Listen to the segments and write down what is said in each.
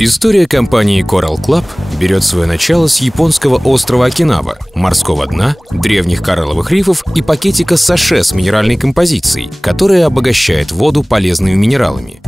История компании Coral Club берет свое начало с японского острова Окинава, морского дна, древних коралловых рифов и пакетика саше с минеральной композицией, которая обогащает воду полезными минералами.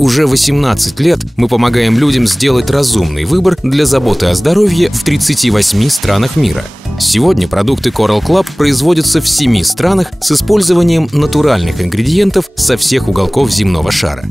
Уже 18 лет мы помогаем людям сделать разумный выбор для заботы о здоровье в 38 странах мира. Сегодня продукты Coral Club производятся в 7 странах с использованием натуральных ингредиентов со всех уголков земного шара.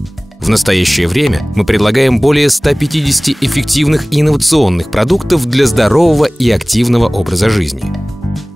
В настоящее время мы предлагаем более 150 эффективных и инновационных продуктов для здорового и активного образа жизни.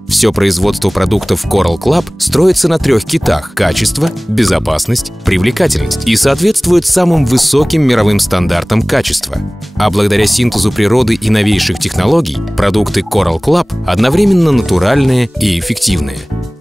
Все производство продуктов Coral Club строится на трех китах – качество, безопасность, привлекательность и соответствует самым высоким мировым стандартам качества. А благодаря синтезу природы и новейших технологий продукты Coral Club одновременно натуральные и эффективные –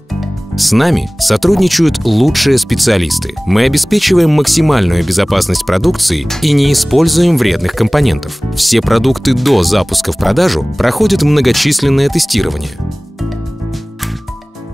с нами сотрудничают лучшие специалисты. Мы обеспечиваем максимальную безопасность продукции и не используем вредных компонентов. Все продукты до запуска в продажу проходят многочисленное тестирование.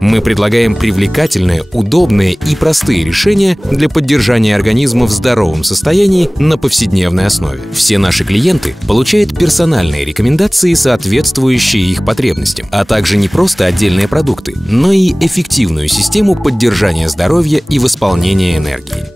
Мы предлагаем привлекательные, удобные и простые решения для поддержания организма в здоровом состоянии на повседневной основе. Все наши клиенты получают персональные рекомендации, соответствующие их потребностям, а также не просто отдельные продукты, но и эффективную систему поддержания здоровья и восполнения энергии.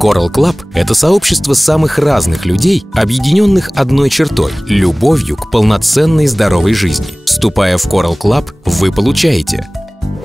Coral Club — это сообщество самых разных людей, объединенных одной чертой — любовью к полноценной здоровой жизни. Вступая в Coral Club, вы получаете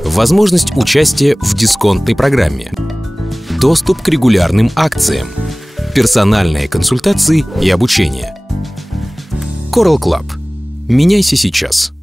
возможность участия в дисконтной программе, доступ к регулярным акциям, персональные консультации и обучение. Coral Club. Меняйся сейчас.